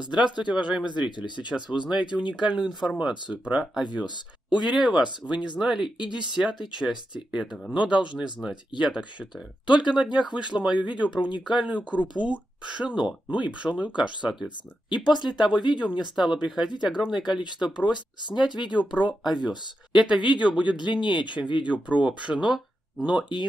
Здравствуйте, уважаемые зрители! Сейчас вы узнаете уникальную информацию про овес. Уверяю вас, вы не знали и десятой части этого, но должны знать, я так считаю. Только на днях вышло мое видео про уникальную крупу пшено, ну и пшеную кашу, соответственно. И после того видео мне стало приходить огромное количество просьб снять видео про овес. Это видео будет длиннее, чем видео про пшено, но и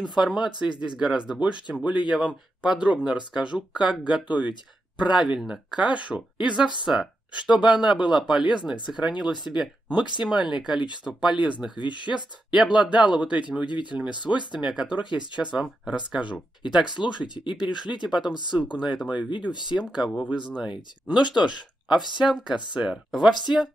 информации здесь гораздо больше, тем более я вам подробно расскажу, как готовить правильно кашу из овса, чтобы она была полезной, сохранила в себе максимальное количество полезных веществ и обладала вот этими удивительными свойствами, о которых я сейчас вам расскажу. Итак, слушайте и перешлите потом ссылку на это мое видео всем, кого вы знаете. Ну что ж, овсянка, сэр. Во все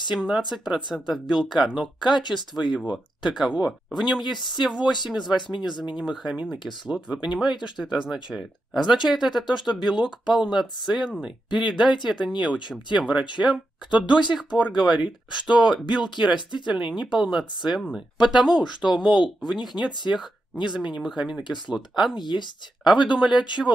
17% белка, но качество его таково. В нем есть все 8 из 8 незаменимых аминокислот. Вы понимаете, что это означает? Означает это то, что белок полноценный. Передайте это неучим тем врачам, кто до сих пор говорит, что белки растительные неполноценны. Потому что, мол, в них нет всех незаменимых аминокислот. Ан есть. А вы думали, от чего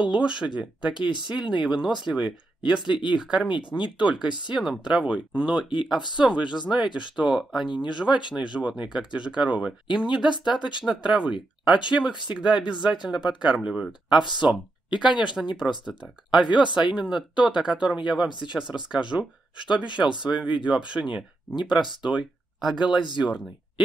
лошади, такие сильные и выносливые, если их кормить не только сеном, травой, но и овсом, вы же знаете, что они не жвачные животные, как те же коровы. Им недостаточно травы. А чем их всегда обязательно подкармливают? Овсом. И, конечно, не просто так. Овес, а именно тот, о котором я вам сейчас расскажу, что обещал в своем видео о пшене, не простой, а голозерный. И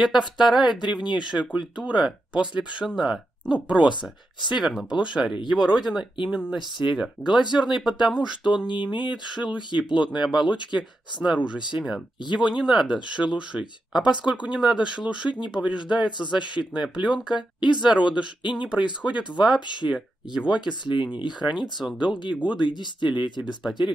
это вторая древнейшая культура после пшена, ну, проса, в северном полушарии. Его родина именно север. Глазерный потому, что он не имеет шелухи плотной оболочки снаружи семян. Его не надо шелушить. А поскольку не надо шелушить, не повреждается защитная пленка и зародыш, и не происходит вообще его окисление, и хранится он долгие годы и десятилетия без потери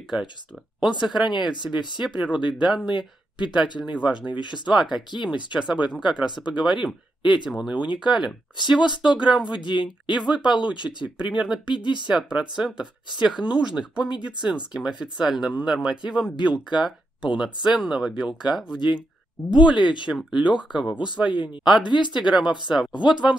качества. Он сохраняет в себе все природой данные питательные важные вещества. А какие мы сейчас об этом как раз и поговорим. Этим он и уникален. Всего 100 грамм в день, и вы получите примерно 50% всех нужных по медицинским официальным нормативам белка, полноценного белка в день более чем легкого в усвоении. А 200 грамм овса, вот вам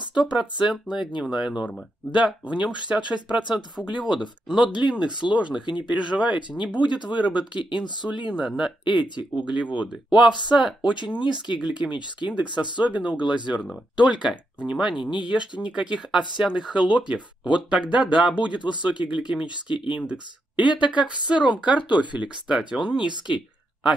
стопроцентная дневная норма. Да, в нем 66% углеводов, но длинных, сложных и не переживайте, не будет выработки инсулина на эти углеводы. У овса очень низкий гликемический индекс, особенно у голозерного. Только, внимание, не ешьте никаких овсяных хлопьев, вот тогда да, будет высокий гликемический индекс. И это как в сыром картофеле, кстати, он низкий. А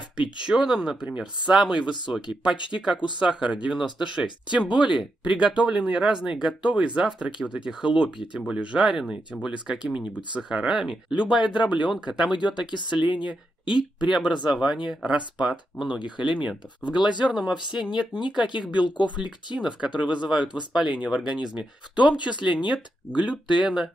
в печеном, например, самый высокий, почти как у сахара, 96. Тем более, приготовленные разные готовые завтраки, вот эти хлопья, тем более жареные, тем более с какими-нибудь сахарами, любая дробленка, там идет окисление и преобразование, распад многих элементов. В глазерном овсе нет никаких белков-лектинов, которые вызывают воспаление в организме. В том числе нет глютена.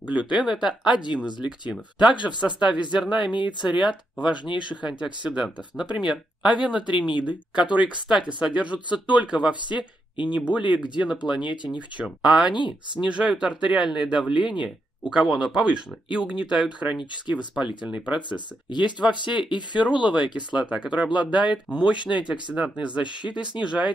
Глютен это один из лектинов. Также в составе зерна имеется ряд важнейших антиоксидантов. Например, авенотремиды, которые, кстати, содержатся только во все и не более где на планете ни в чем. А они снижают артериальное давление у кого оно повышено, и угнетают хронические воспалительные процессы. Есть во все и феруловая кислота, которая обладает мощной антиоксидантной защитой, снижая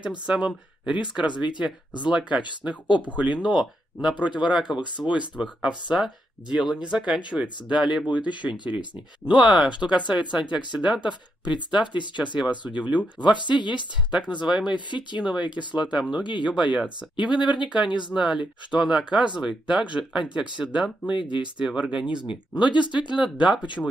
тем самым риск развития злокачественных опухолей. Но на противораковых свойствах овса дело не заканчивается, далее будет еще интересней. Ну а что касается антиоксидантов, представьте, сейчас я вас удивлю, во все есть так называемая фитиновая кислота, многие ее боятся. И вы наверняка не знали, что она оказывает также антиоксидантные действия в организме. Но действительно, да, почему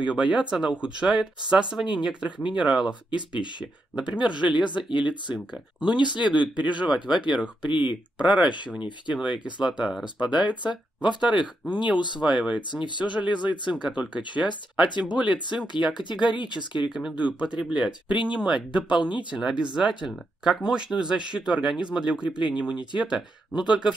ее боятся, она ухудшает всасывание некоторых минералов из пищи, например, железа или цинка. Но не следует переживать, во-первых, при проращивании фитиновая кислота распадается, во-вторых, не усваивается не все железо и цинк, а только часть, а тем более цинк я категорически рекомендую потреблять, принимать дополнительно, обязательно, как мощную защиту организма для укрепления иммунитета, но только в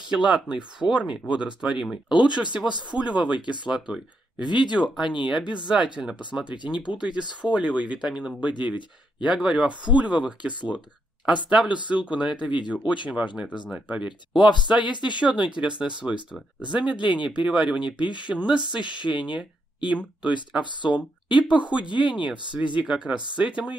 хелатной форме, водорастворимой, лучше всего с фулевой кислотой. Видео о ней обязательно посмотрите, не путайте с фолиевой витамином В9. Я говорю о фульвовых кислотах. Оставлю ссылку на это видео, очень важно это знать, поверьте. У овса есть еще одно интересное свойство. Замедление переваривания пищи, насыщение им, то есть овсом, и похудение в связи как раз с этим и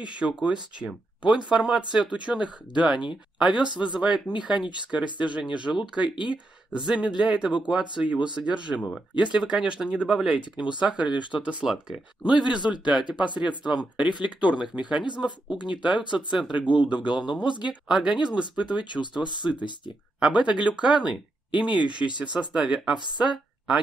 еще кое с чем. По информации от ученых Дании, овес вызывает механическое растяжение желудка и замедляет эвакуацию его содержимого. Если вы, конечно, не добавляете к нему сахар или что-то сладкое. Ну и в результате посредством рефлекторных механизмов угнетаются центры голода в головном мозге, а организм испытывает чувство сытости. А бета-глюканы, имеющиеся в составе овса, а о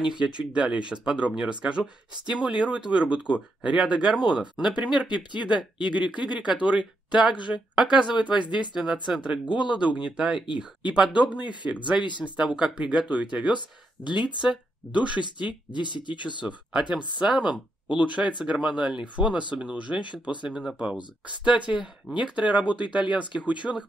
них я чуть далее сейчас подробнее расскажу, стимулируют выработку ряда гормонов, например, пептида YY, который также оказывает воздействие на центры голода, угнетая их. И подобный эффект, в зависимости от того, как приготовить овес, длится до 6-10 часов. А тем самым улучшается гормональный фон, особенно у женщин после менопаузы. Кстати, некоторые работы итальянских ученых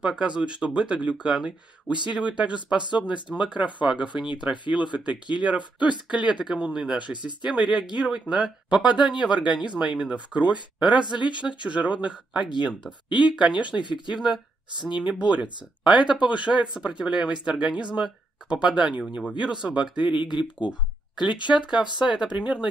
показывают, что бета-глюканы усиливают также способность макрофагов и нейтрофилов и Т-киллеров, то есть клеток иммунной нашей системы, реагировать на попадание в организм, а именно в кровь, различных чужеродных агентов. И, конечно, эффективно с ними борются. А это повышает сопротивляемость организма к попаданию в него вирусов, бактерий и грибков. Клетчатка овса – это примерно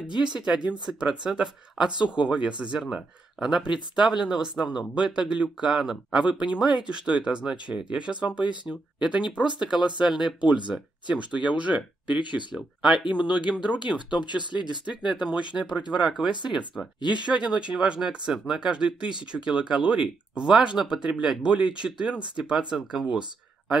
10-11% от сухого веса зерна. Она представлена в основном бета-глюканом. А вы понимаете, что это означает? Я сейчас вам поясню. Это не просто колоссальная польза тем, что я уже перечислил, а и многим другим, в том числе действительно это мощное противораковое средство. Еще один очень важный акцент. На каждые тысячу килокалорий важно потреблять более 14 по оценкам ВОЗ – а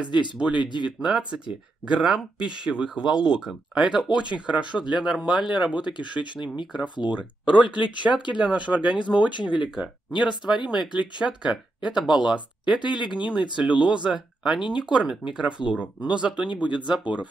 здесь более 19 грамм пищевых волокон. А это очень хорошо для нормальной работы кишечной микрофлоры. Роль клетчатки для нашего организма очень велика. Нерастворимая клетчатка – это балласт. Это и лигнина, и целлюлоза. Они не кормят микрофлору, но зато не будет запоров.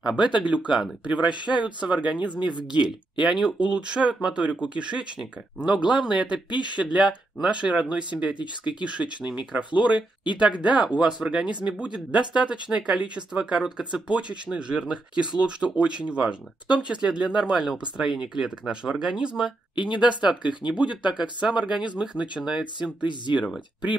А бета-глюканы превращаются в организме в гель, и они улучшают моторику кишечника, но главное это пища для нашей родной симбиотической кишечной микрофлоры, и тогда у вас в организме будет достаточное количество короткоцепочечных жирных кислот, что очень важно, в том числе для нормального построения клеток нашего организма, и недостатка их не будет, так как сам организм их начинает синтезировать. При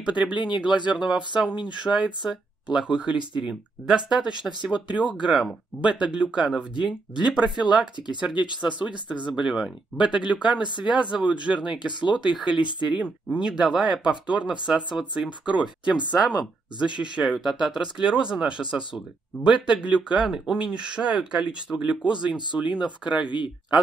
потреблении глазерного овса уменьшается плохой холестерин. Достаточно всего 3 граммов бета-глюкана в день для профилактики сердечно-сосудистых заболеваний. Бета-глюканы связывают жирные кислоты и холестерин, не давая повторно всасываться им в кровь. Тем самым защищают от атеросклероза наши сосуды. Бета-глюканы уменьшают количество глюкозы и инсулина в крови, а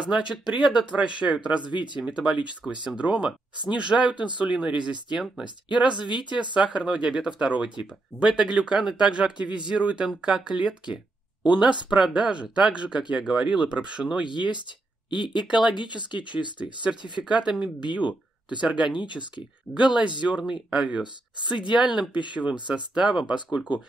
значит предотвращают развитие метаболического синдрома, снижают инсулинорезистентность и развитие сахарного диабета второго типа. Бета-глюканы также активизируют НК-клетки. У нас в продаже, так же, как я говорил и про пшено, есть и экологически чистый, с сертификатами био, то есть органический, голозерный овес с идеальным пищевым составом, поскольку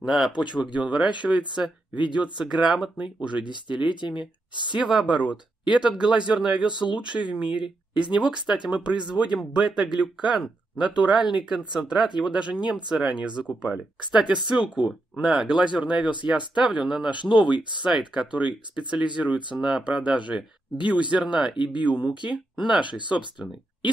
на почвах, где он выращивается, ведется грамотный, уже десятилетиями, севооборот. И этот голозерный овес лучший в мире. Из него, кстати, мы производим бета-глюкан, натуральный концентрат, его даже немцы ранее закупали. Кстати, ссылку на голозерный овес я оставлю на наш новый сайт, который специализируется на продаже биозерна и биомуки, нашей собственной и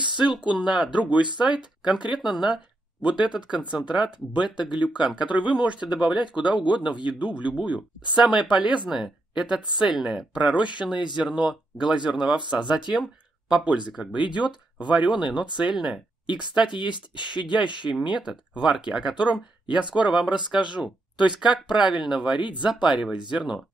ссылку на другой сайт, конкретно на вот этот концентрат бета-глюкан, который вы можете добавлять куда угодно в еду, в любую. Самое полезное – это цельное пророщенное зерно глазерного овса. Затем, по пользе как бы, идет вареное, но цельное. И, кстати, есть щадящий метод варки, о котором я скоро вам расскажу. То есть, как правильно варить, запаривать зерно.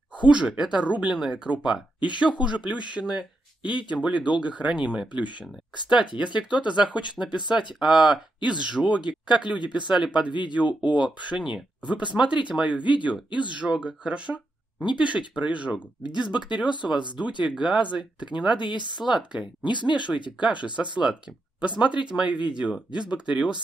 Хуже – это рубленная крупа. Еще хуже плющенная и тем более долго хранимое плющенное. Кстати, если кто-то захочет написать о изжоге, как люди писали под видео о пшене, вы посмотрите мое видео изжога, хорошо? Не пишите про изжогу. Ведь дисбактериоз у вас вздутие, газы, так не надо есть сладкое. Не смешивайте каши со сладким. Посмотрите мои видео «Дисбактериоз»,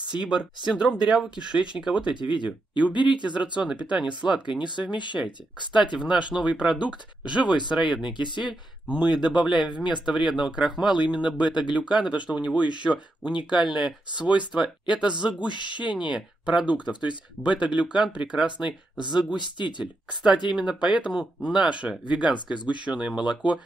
«Сибор», «Синдром дырявого кишечника», вот эти видео. И уберите из рациона питание сладкое, не совмещайте. Кстати, в наш новый продукт «Живой сыроедный кисель» мы добавляем вместо вредного крахмала именно бета-глюканы, потому что у него еще уникальное свойство – это загущение продуктов. То есть бета-глюкан – прекрасный загуститель. Кстати, именно поэтому наше веганское сгущенное молоко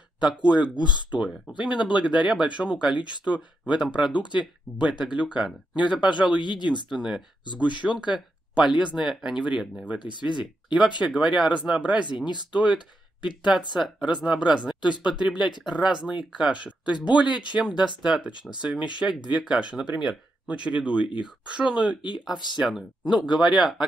такое густое. Вот именно благодаря большому количеству в этом продукте бета-глюкана. Но это, пожалуй, единственная сгущенка, полезная, а не вредная в этой связи. И вообще, говоря о разнообразии, не стоит питаться разнообразно, то есть потреблять разные каши. То есть более чем достаточно совмещать две каши. Например, ну, чередуя их, пшеную и овсяную. Ну, говоря о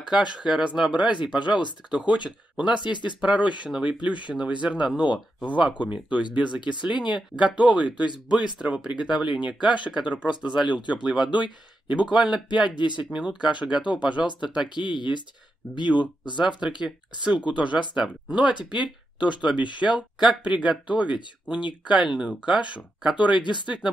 кашах и о разнообразии, пожалуйста, кто хочет, у нас есть из пророщенного и плющенного зерна, но в вакууме, то есть без окисления, готовые, то есть быстрого приготовления каши, который просто залил теплой водой, и буквально 5-10 минут каша готова, пожалуйста, такие есть био-завтраки, ссылку тоже оставлю. Ну а теперь то, что обещал, как приготовить уникальную кашу, которая действительно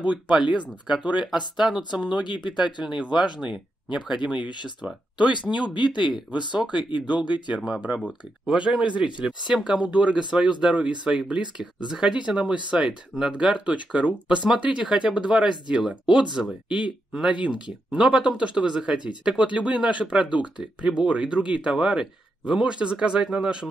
будет полезна, в которой останутся многие питательные важные необходимые вещества. То есть не убитые высокой и долгой термообработкой. Уважаемые зрители, всем, кому дорого свое здоровье и своих близких, заходите на мой сайт nadgar.ru, посмотрите хотя бы два раздела «Отзывы» и «Новинки». Ну а потом то, что вы захотите. Так вот, любые наши продукты, приборы и другие товары – вы можете заказать на нашем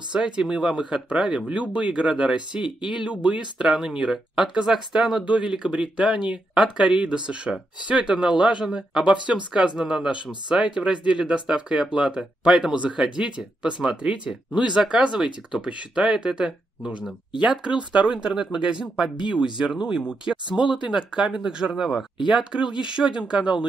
сайте, мы вам их отправим в любые города России и любые страны мира. От Казахстана до Великобритании, от Кореи до США. Все это налажено, обо всем сказано на нашем сайте в разделе «Доставка и оплата». Поэтому заходите, посмотрите, ну и заказывайте, кто посчитает это нужным. Я открыл второй интернет-магазин по биозерну и муке, смолотой на каменных жерновах. Я открыл еще один канал на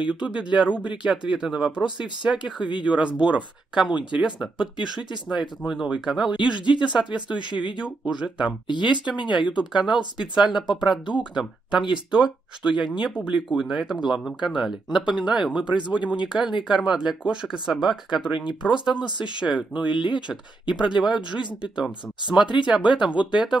ютубе для рубрики «Ответы на вопросы» и всяких видеоразборов. Кому интересно, подпишитесь на этот мой новый канал и ждите соответствующие видео уже там. Есть у меня YouTube канал специально по продуктам. Там есть то, что я не публикую на этом главном канале. Напоминаю, мы производим уникальные корма для кошек и собак, которые не просто насыщают, но и лечат и продлевают жизнь питомцам. Смотрите об этом этом вот это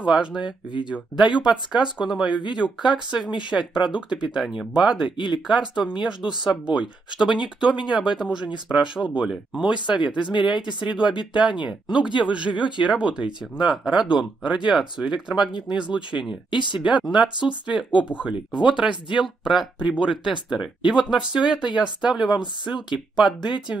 важное видео. Даю подсказку на мое видео, как совмещать продукты питания, БАДы и лекарства между собой, чтобы никто меня об этом уже не спрашивал более. Мой совет, измеряйте среду обитания. Ну где вы живете и работаете? На радон, радиацию, электромагнитное излучение. И себя на отсутствие опухолей. Вот раздел про приборы-тестеры. И вот на все это я оставлю вам ссылки под этим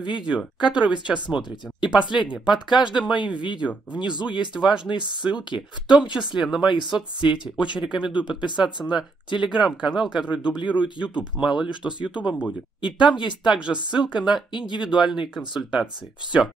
видео, которое вы сейчас смотрите. И последнее, под каждым моим видео внизу есть важные ссылки ссылки, в том числе на мои соцсети. Очень рекомендую подписаться на телеграм-канал, который дублирует YouTube. Мало ли что с YouTube будет. И там есть также ссылка на индивидуальные консультации. Все.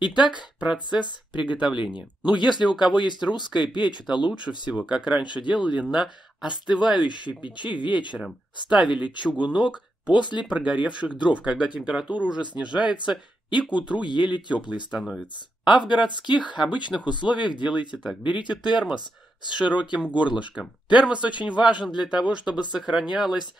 Итак, процесс приготовления. Ну, если у кого есть русская печь, это лучше всего, как раньше делали, на остывающей печи вечером. Ставили чугунок после прогоревших дров, когда температура уже снижается и к утру еле теплые становятся. А в городских обычных условиях делайте так. Берите термос с широким горлышком. Термос очень важен для того, чтобы сохранялась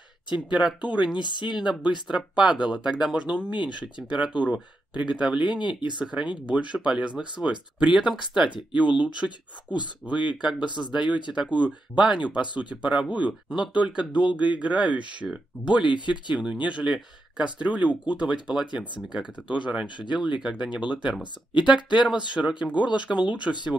температура, не сильно быстро падала. Тогда можно уменьшить температуру приготовления и сохранить больше полезных свойств. При этом, кстати, и улучшить вкус. Вы как бы создаете такую баню, по сути, паровую, но только долгоиграющую, более эффективную, нежели кастрюли укутывать полотенцами, как это тоже раньше делали, когда не было термоса. Итак, термос с широким горлышком лучше всего,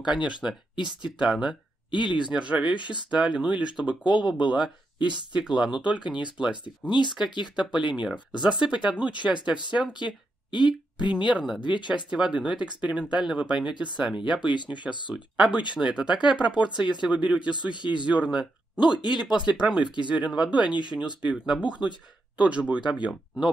конечно, из титана или из нержавеющей стали, ну или чтобы колба была из стекла, но только не из пластика, ни из каких-то полимеров. Засыпать одну часть овсянки и примерно две части воды, но это экспериментально вы поймете сами, я поясню сейчас суть. Обычно это такая пропорция, если вы берете сухие зерна, ну или после промывки зерен водой они еще не успеют набухнуть, тот же будет объем. Но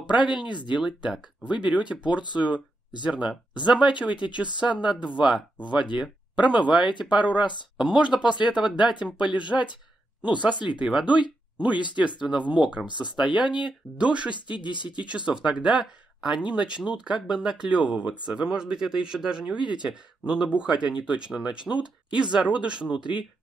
правильнее сделать так. Вы берете порцию зерна, замачиваете часа на два в воде, промываете пару раз. Можно после этого дать им полежать, ну, со слитой водой, ну, естественно, в мокром состоянии, до 60 часов. Тогда они начнут как бы наклевываться. Вы, может быть, это еще даже не увидите, но набухать они точно начнут, и зародыш внутри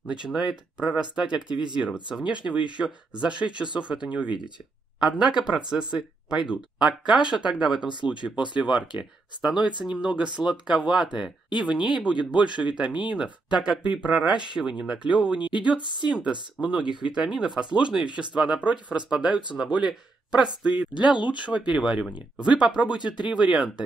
начинает прорастать, активизироваться. Внешне вы еще за 6 часов это не увидите. Однако процессы пойдут. А каша тогда в этом случае после варки становится немного сладковатая, и в ней будет больше витаминов, так как при проращивании, наклевывании идет синтез многих витаминов, а сложные вещества, напротив, распадаются на более простые для лучшего переваривания. Вы попробуйте три варианта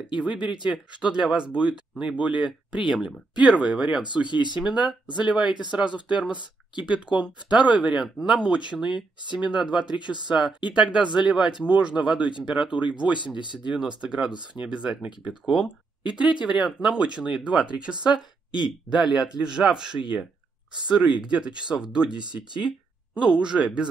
и выберите, что для вас будет наиболее приемлемо. Первый вариант – сухие семена, заливаете сразу в термос кипятком. Второй вариант – намоченные семена 2-3 часа, и тогда заливать можно водой температурой 80-90 градусов, не обязательно кипятком. И третий вариант – намоченные 2-3 часа и далее отлежавшие сырые где-то часов до 10, ну уже без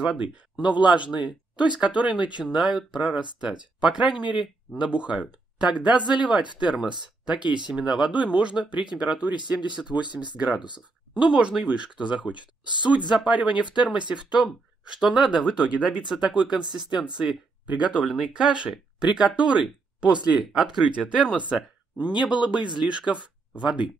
воды, но влажные, то есть которые начинают прорастать. По крайней мере, набухают. Тогда заливать в термос такие семена водой можно при температуре 70-80 градусов. Ну, можно и выше, кто захочет. Суть запаривания в термосе в том, что надо в итоге добиться такой консистенции приготовленной каши, при которой после открытия термоса не было бы излишков воды,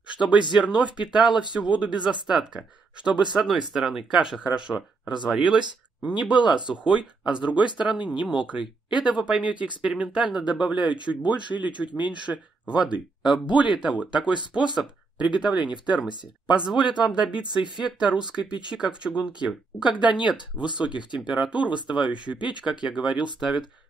чтобы зерно впитало всю воду без остатка, чтобы с одной стороны каша хорошо разварилась, не была сухой, а с другой стороны не мокрой. Это вы поймете экспериментально, добавляя чуть больше или чуть меньше воды. Более того, такой способ приготовления в термосе позволит вам добиться эффекта русской печи, как в чугунке. Когда нет высоких температур, в остывающую печь, как я говорил, ставят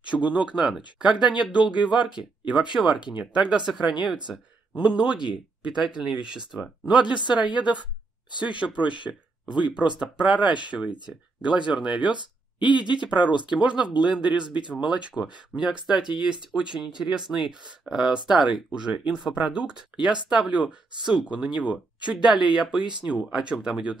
чугунок на ночь. Когда нет долгой варки, и вообще варки нет, тогда сохраняются многие питательные вещества. Ну а для сыроедов все еще проще. Вы просто проращиваете глазерный овес и едите проростки. Можно в блендере сбить в молочко. У меня, кстати, есть очень интересный э, старый уже инфопродукт. Я ставлю ссылку на него. Чуть далее я поясню, о чем там идет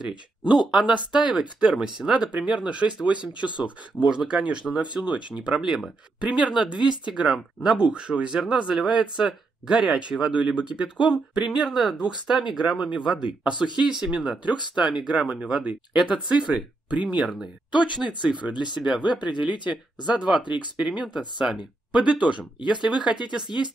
речь. Ну, а настаивать в термосе надо примерно 6-8 часов. Можно, конечно, на всю ночь, не проблема. Примерно 200 грамм набухшего зерна заливается горячей водой либо кипятком примерно 200 граммами воды, а сухие семена 300 граммами воды. Это цифры примерные. Точные цифры для себя вы определите за 2-3 эксперимента сами. Подытожим, если вы хотите съесть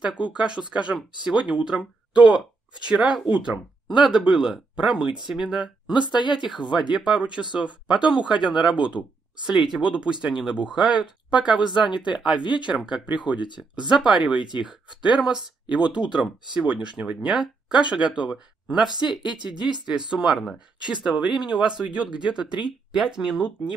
такую кашу, скажем, сегодня утром, то вчера утром надо было промыть семена, настоять их в воде пару часов, потом, уходя на работу, Слейте воду, пусть они набухают, пока вы заняты, а вечером, как приходите, запариваете их в термос, и вот утром сегодняшнего дня каша готова. На все эти действия суммарно чистого времени у вас уйдет где-то 3-5 минут, не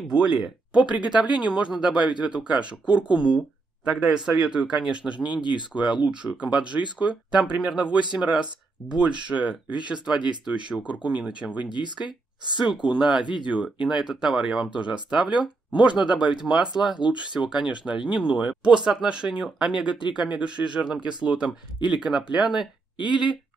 более. По приготовлению можно добавить в эту кашу куркуму, Тогда я советую, конечно же, не индийскую, а лучшую камбоджийскую. Там примерно в 8 раз больше вещества действующего куркумина, чем в индийской. Ссылку на видео и на этот товар я вам тоже оставлю. Можно добавить масло, лучше всего, конечно, льняное, по соотношению омега-3 к омега-6 жирным кислотам, или конопляное, или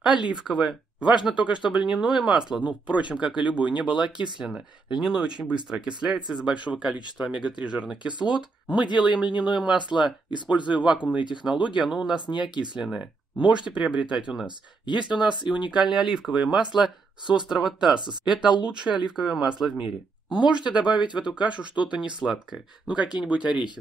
оливковое. Важно только, чтобы льняное масло, ну, впрочем, как и любое, не было окислено. Льняное очень быстро окисляется из-за большого количества омега-3 жирных кислот. Мы делаем льняное масло, используя вакуумные технологии, оно у нас не окисленное. Можете приобретать у нас. Есть у нас и уникальное оливковое масло – с острова Тассос. Это лучшее оливковое масло в мире. Можете добавить в эту кашу что-то несладкое, ну какие-нибудь орехи,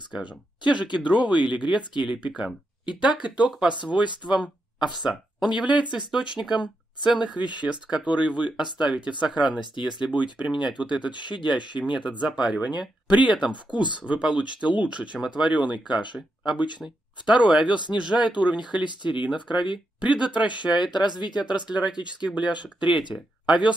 скажем. Те же кедровые или грецкие или пекан. Итак, итог по свойствам овса. Он является источником ценных веществ, которые вы оставите в сохранности, если будете применять вот этот щадящий метод запаривания. При этом вкус вы получите лучше, чем от вареной каши обычной. Второе, овес снижает уровень холестерина в крови, предотвращает развитие атеросклеротических бляшек. Третье, овес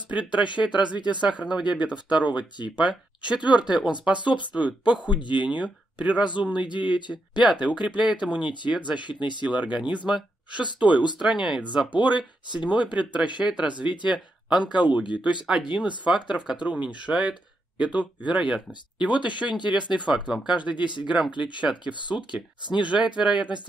предотвращает развитие сахарного диабета второго типа. Четвертое, он способствует похудению при разумной диете. Пятое, укрепляет иммунитет, защитные силы организма. Шестое, устраняет запоры. Седьмое, предотвращает развитие онкологии. То есть один из факторов, который уменьшает эту вероятность. И вот еще интересный факт вам. Каждые 10 грамм клетчатки в сутки снижает вероятность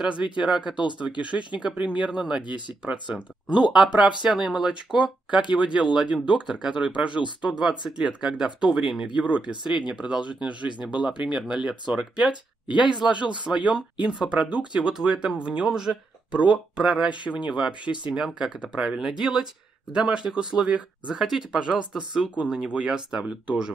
развития рака толстого кишечника примерно на 10%. Ну а про овсяное молочко, как его делал один доктор, который прожил 120 лет, когда в то время в Европе средняя продолжительность жизни была примерно лет 45, я изложил в своем инфопродукте вот в этом в нем же про проращивание вообще семян, как это правильно делать, в домашних условиях, захотите, пожалуйста, ссылку на него я оставлю тоже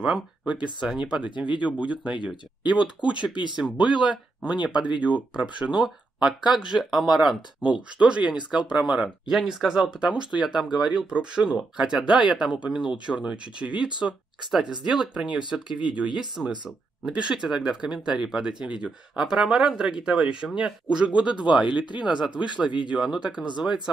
вам в описании под этим видео будет найдете. И вот куча писем было мне под видео про пшено, а как же амарант? Мол, что же я не сказал про амарант? Я не сказал потому, что я там говорил про пшено. Хотя да, я там упомянул черную чечевицу. Кстати, сделать про нее все-таки видео есть смысл. Напишите тогда в комментарии под этим видео. А про амарант, дорогие товарищи, у меня уже года два или три назад вышло видео, оно так и называется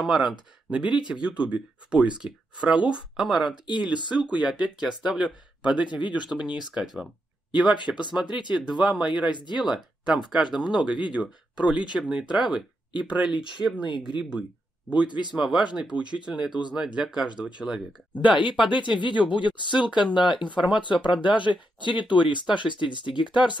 амарант. Наберите в ютубе в поиске Фролов амарант или ссылку я опять-таки оставлю под этим видео, чтобы не искать вам. И вообще, посмотрите два мои раздела, там в каждом много видео, про лечебные травы и про лечебные грибы. Будет весьма важно и поучительно это узнать для каждого человека. Да, и под этим видео будет ссылка на информацию о продаже территории 160 гектар с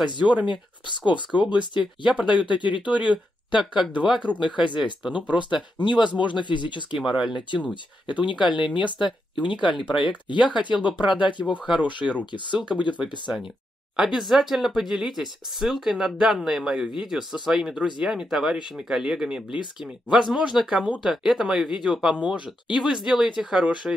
озерами в Псковской области. Я продаю эту территорию так как два крупных хозяйства, ну просто невозможно физически и морально тянуть. Это уникальное место и уникальный проект. Я хотел бы продать его в хорошие руки. Ссылка будет в описании. Обязательно поделитесь ссылкой на данное мое видео со своими друзьями, товарищами, коллегами, близкими. Возможно, кому-то это мое видео поможет, и вы сделаете хорошее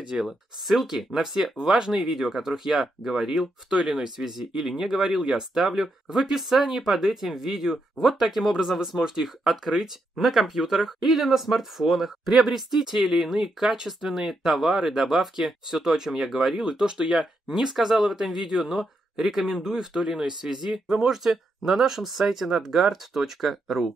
дело. Ссылки на все важные видео, о которых я говорил в той или иной связи или не говорил, я оставлю в описании под этим видео. Вот таким образом вы сможете их открыть на компьютерах или на смартфонах, приобрести те или иные качественные товары, добавки, все то, о чем я говорил, и то, что я не сказал в этом видео, но рекомендую в той или иной связи, вы можете на нашем сайте nadgard.ru.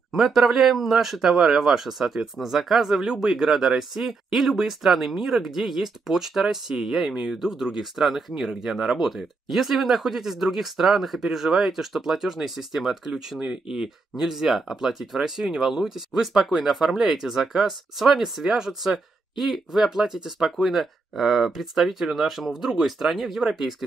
Мы отправляем наши товары, а ваши, соответственно, заказы в любые города России и любые страны мира, где есть Почта России. Я имею в виду в других странах мира, где она работает. Если вы находитесь в других странах и переживаете, что платежные системы отключены и нельзя оплатить в Россию, не волнуйтесь. Вы спокойно оформляете заказ, с вами свяжутся и вы оплатите спокойно э, представителю нашему в другой стране, в европейской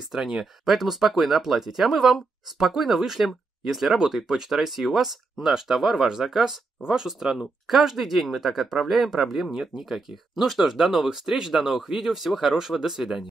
стране. Поэтому спокойно оплатите. А мы вам спокойно вышлем, если работает Почта России у вас, наш товар, ваш заказ в вашу страну. Каждый день мы так отправляем, проблем нет никаких. Ну что ж, до новых встреч, до новых видео, всего хорошего, до свидания.